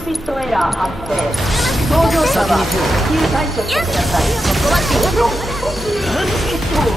クピットエラー発生搭乗者はてくださいここは手元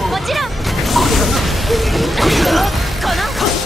もちろんこのふっ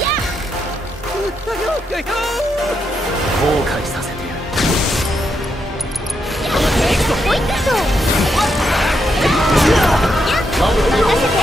や後悔させてやる任せて。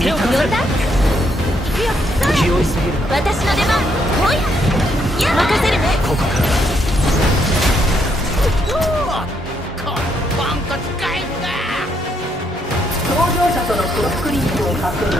手を離れ呼んだ行くよ気負いすぎる私の出番来い。や任せるねここから搭乗者とのクロックリンを確認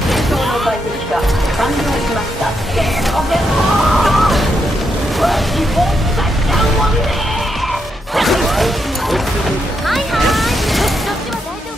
戦闘の解析が完了しました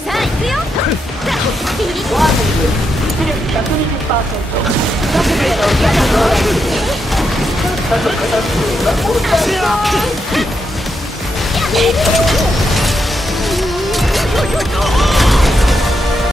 さあ行くよビリッ力120%各部へのギャラの家族の数は大きいやめ